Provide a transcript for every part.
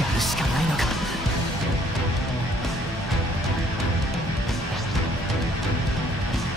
やるしかないのか。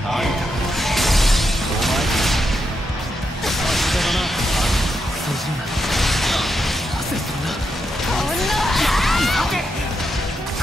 あんたお前。明日だな不正ななぜそんなこんな待て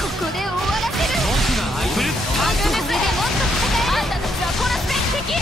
ここで終わらせる僕がアイブルでもっと戦えるあんたたは殺すべき敵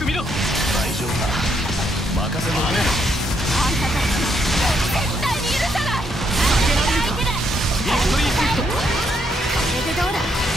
く見ろ。大丈夫だ。任せろ。あんたたち絶対に許さない。負けられるか。ビクトリーセット。これでどうだ？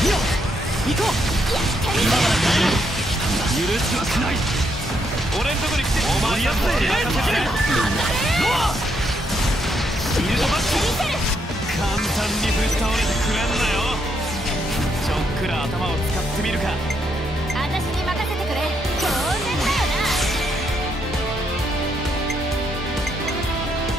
行こう。今は大丈夫許しはしない。俺んとこに来て。お前やってええってドアシールドバッシ簡単にぶっ倒れてくれんなよ。ちょっくら頭を使ってみるか。私に任せてくれ。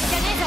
りじゃねえぞ。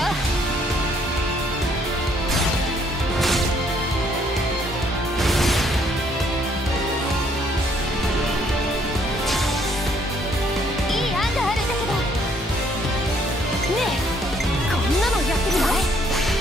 いい案があるんだけど。ねえこんなのやってみない？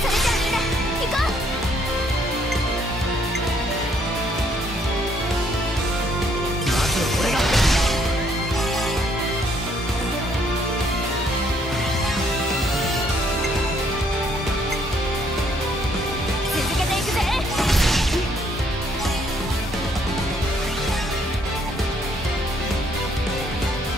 それじゃあみんな行こう。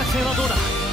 作戦はどうだ？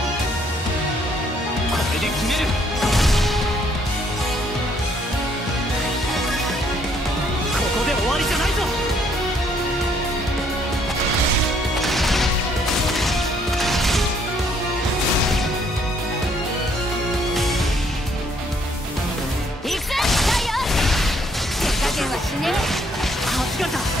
た。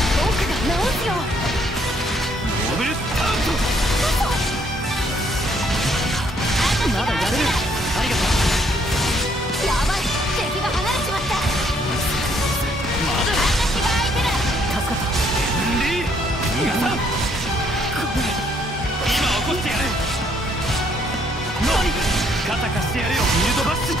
よ。ビルドバッシュ。グ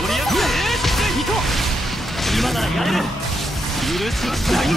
ロリアスエース行こう今ならやれる。許しはしない。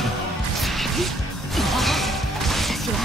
私は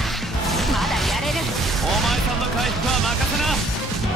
まだやれる。お前さんの回復は任せな。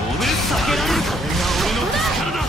オブレス避けられるこれが俺の力だ。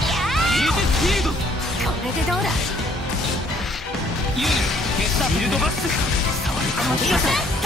いやイージスフィールド。ーこれでどうだ？ユーゲッタビルドバッシュ触るかもしれ行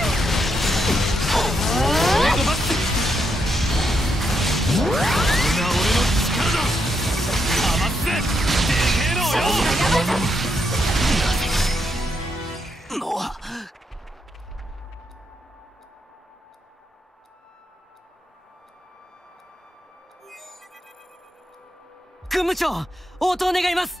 軍務長応答願います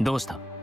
どうした